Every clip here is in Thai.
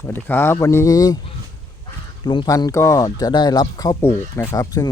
สวัสดีครับ วันนี้ลุงพันธ์ก็จะได้รับข้าวปลูกนะครับ ซึ่ง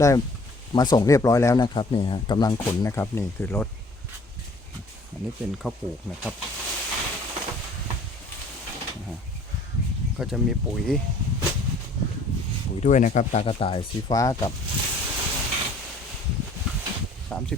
ได้มาส่งเรียบร้อยแล้วนะครับนี่ฮะกำลังขนนะครับนี่คือรถ อันนี้เป็นข้าวปลูกนะครับ ก็จะมีปุ๋ย ปุ๋ยด้วยนะครับ ตากระต่ายสีฟ้ากับ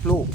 30 ลูก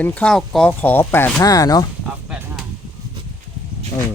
เป็นข้าวกอขอ85 เนาะครับแปดห้าเออ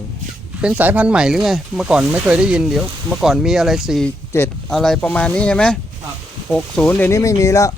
เป็นสายพันธุ์ใหม่หรือไง เมื่อก่อนไม่เคยได้ยินเดี๋ยว เมื่อก่อนมีอะไร 47 อะไรประมาณนี้ใช่ไหมครับ 60 เดี๋ยวนี้ไม่มีแล้ว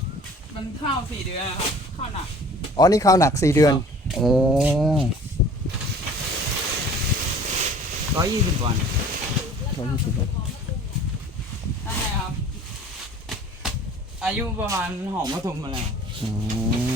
มันข้าวสี่เดือนนะครับข้าวหนัก อ๋อ นี่ข้าวหนัก 4 เดือน ครับ โอ้ร้อยยี่สิบวันร้อยยี่สิบใช่ครับ อายุประมาณหอมปทุมมาแล้ว อืม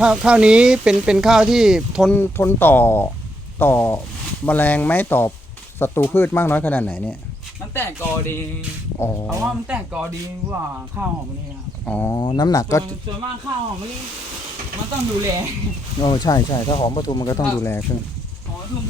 ข้าวข้าวนี้เป็นเป็นข้าวที่ทนทนต่อต่อแมลงไหมต่อศัตรูพืชมากน้อยขนาดไหนเนี่ย มันแตกกอดีอ๋อเพราะว่ามันแตกกอดีกว่าข้าวหอมมะลิครับอ๋อน้ำหนักส่ก็วนส่วนมากข้าวหอมมะลิมันต้องดูแลโอ้ใช่ใช่ถ้าหอมปทุมมันก็ต้องดูแลขึ้นหอมปทุม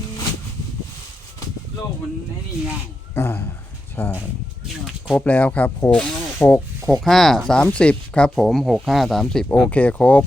โรคมันให้นี่ง่ายอ่าใช่นะครับครบแล้วครับหกหกหกห้าสามสิบครับผมหกห้าสามสิบโอเคครบ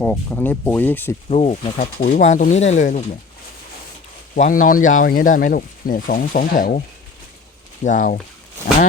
หกคราวนี้ปุ๋ยอีกสิบลูกนะครับ ปุ๋ยวางตรงนี้ได้เลยลูกเนี่ยวางนอนยาวอย่างนี้ได้ไหมลูกเนี่ยสองสองแถว ยาวอ่า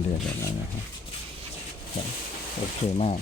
เดี๋ยวเดี๋ยวนะครับโอเคมาก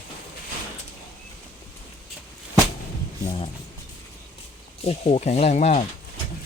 นะฮะโอ้โห แข็งแรงมาก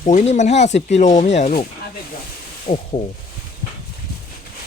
ปุ๋ยนี่มันห้าสิบกิโลไม่ใช่เหรอลูกห้าสิบครับโอ้โห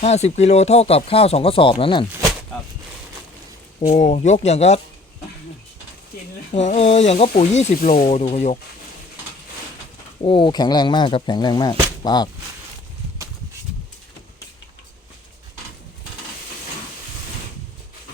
ห้าสิบกิโลเท่ากับข้าวสองกระสอบนั้นน่ะครับโอ้ยกอย่างก็ กินเลยเออเอออย่างก็ปุ๋ยยี่สิบโลดูขยก โอ้แข็งแรงมากครับ แข็งแรงมาก ปาก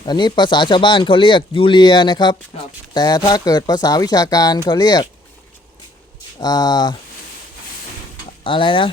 อันนี้ภาษาชาวบ้านเขาเรียกยูเรียนะครับ ครับแต่ถ้าเกิดภาษาวิชาการเขาเรียก อ่า อะไรนะ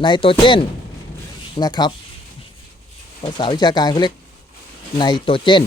ไนโตรเจนนะครับ ภาษาวิชาการเขาเรียกไนโตรเจน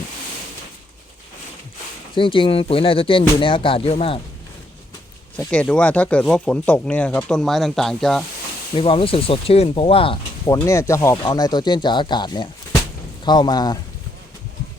ซึ่งจริงๆปุ๋ยไนโตรเจนอยู่ในอากาศเยอะมาก สังเกตดูว่าถ้าเกิดว่าฝนตกเนี่ยครับต้นไม้ต่างๆ จะมีความรู้สึกสดชื่น เพราะว่าฝนเนี่ยจะหอบเอาไนโตรเจนจากอากาศเนี่ยเข้ามา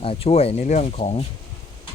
อ่าช่วยในเรื่องของ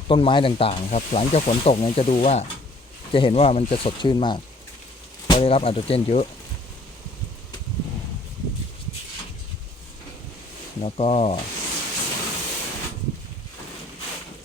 ต้นไม้ต่างๆ ครับ หลังจากฝนตกเนี่ยจะดูว่าจะเห็นว่ามันจะสดชื่นมากเพราะได้รับไนโตรเจนเยอะ แล้วก็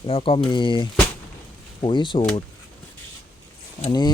แล้วก็มีปุ๋ยสูตร อันนี้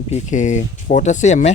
NPK โพแทสเซียมไหม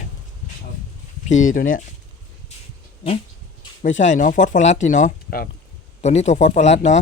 P ตัวเนี้ยเอ๊ะไม่ใช่เนาะฟอสฟอรัสที่เนาะครับตัวนี้ตัวฟอสฟอรัสเนาะ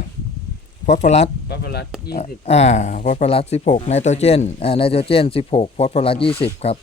ฟอสฟอรัส บัฟเฟลัสยี่สิบอ่าฟอสฟอรัส 16 ไนโตรเจน อ่า ไนโตรเจน 16 ฟอสฟอรัส 20 ครับ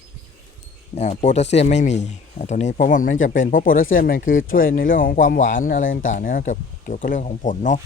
อ่า โพแทสเซียมไม่มีอ่าตัวนี้เพราะมันไม่จำเป็น เพราะโพแทสเซียมมันคือช่วยในเรื่องของความหวานอะไรต่างๆเนี่ยกับเกี่ยวกับเรื่องของผลเนาะ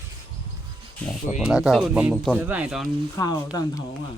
อ่าฟอสฟอรัสก็สูตรบำรุงต้นจะใส่ตอนข้าวตั้งท้องอะ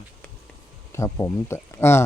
ครับผมแต่อ่า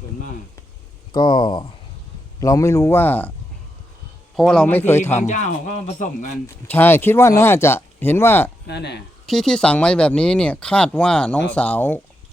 ส่วนมากก็เราไม่รู้ว่า เพราะว่าเราไม่เคยทำบางเจ้าเขาก็ผสมกัน ใช่คิดว่าน่าจะเห็นว่านั่นแหละ ที่ที่สั่งมาแบบนี้เนี่ย คาดว่าน้องครับสาว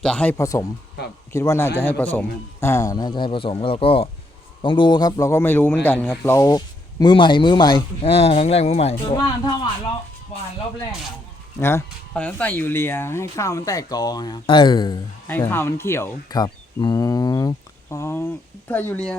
จะให้ผสม ครับ คิดว่าน่าจะให้ผสม น่าจะผสมกันอ่า น่าจะให้ผสมเราก็ลองดูครับ เราก็ไม่รู้เหมือนกันครับ เรามือใหม่มือใหม่อ่าครั้งแรกมือใหม่ ส่วนมากถ้าหวานรอบหวานรอบแรกอะ นะเขาจะใส่ยูเรียให้ข้าวมันแตกกอนะครับเออให้ข้าวมันเขียวครับอืมเพราะถ้ายูเรีย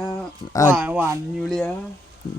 หอ่าวานหวานยูเรีย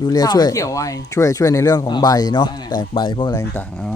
ยูเรียข้าวช่วยมันเขียวไวช่วยช่วยในเรื่องของครับใบเนาะใช่แตกใบพวกอะไรต่างๆอ๋อ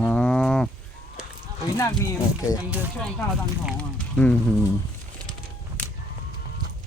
ปุ๋ยหนักนี่โอเคมันจะช่วงข้าวตั้งท้องอะอืมหืม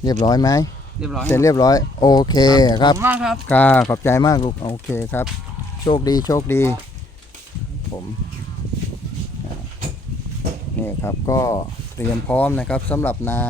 เรียบร้อยไหมเรียบร้อยเสร็จเรียบร้อย โอเคครับขอณมากครับค่ะขอบใจมากลูกโอเคครับ โชคดีโชคดี ผมอ่า นี่ครับก็เตรียมพร้อมนะครับสำหรับนา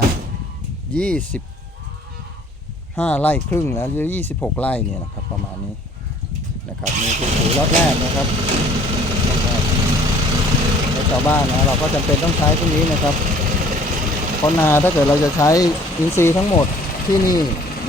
25 ไร่ครึ่งแล้วหรือ26 ไร่เนี่ยนะครับประมาณนี้นะครับนี่คือปุ๋ยรอบแรกนะครับแล้วชาวบ้านนะเราก็จำเป็นต้องใช้พวกนี้นะครับเพราะนาถ้าเกิดเราจะใช้อินทรีย์ทั้งหมดที่นี่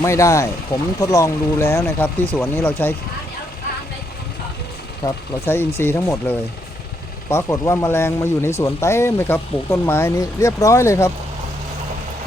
ไม่ได้ ผมทดลองดูแล้วนะครับ ที่สวนนี้เราใช้ครับเราใช้อินทรีย์ทั้งหมดเลย ปรากฏว่าแมลงมาอยู่ในสวนเต็มเลยครับปลูกต้นไม้นี้เรียบร้อยเลยครับ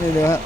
นี่เลยฮะ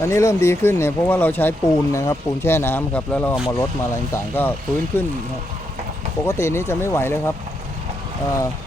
อันนี้เริ่มดีขึ้นเนี่ยเพราะว่าเราใช้ปูนนะครับปูนแช่น้ำครับแล้วเราเอามาลดมาอะไรต่างๆก็ฟื้นขึ้นครับปกตินี้จะไม่ไหวเลยครับ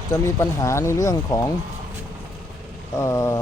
จะมีปัญหาในเรื่องของเอ่อ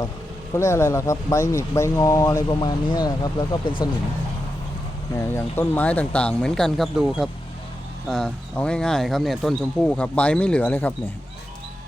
เขาเรียกอะไรล่ะครับใบหงิกใบงออะไรประมาณนี้นะครับ แล้วก็เป็นสนิมเนี่ยอย่างต้นไม้ต่างๆ เหมือนกันครับดูครับอเอาง่ายๆครับเนี่ยต้นชมพู่ครับใบไม่เหลือเลยครับเนี่ย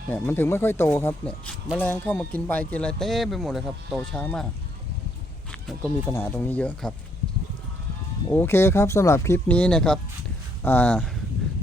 เนี่ยมันถึงไม่ค่อยโตครับเนี่ยแมลงเข้ามากินใบกินอะไรเต้ไปหมดเลยครับ โตช้ามากแล้วก็มีปัญหาตรงนี้เยอะครับ โอเคครับสำหรับคลิปนี้นะครับ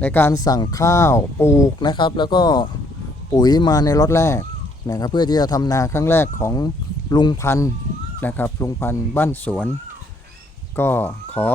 ในการสั่งข้าวปลูกนะครับ แล้วก็ปุ๋ยมาในรถแรกนะครับเพื่อที่จะทำนาครั้งแรกของลุงพันธ์นะครับลุงพันธ์บ้านสวน ก็ขอ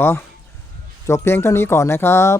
จบเพียงเท่านี้ก่อนนะครับ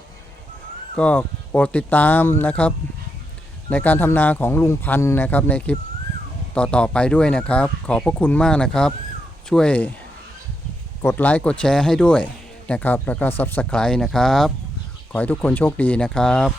ก็โปรดติดตามนะครับ ในการทำนาของลุงพันธ์นะครับ ในคลิปต่อๆไปด้วยนะครับ ขอบพระคุณมากนะครับ ช่วยกดไลค์กดแชร์ให้ด้วยนะครับ แล้วก็ Subscribe นะครับ ขอให้ทุกคนโชคดีนะครับ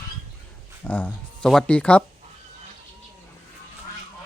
สวัสดีครับ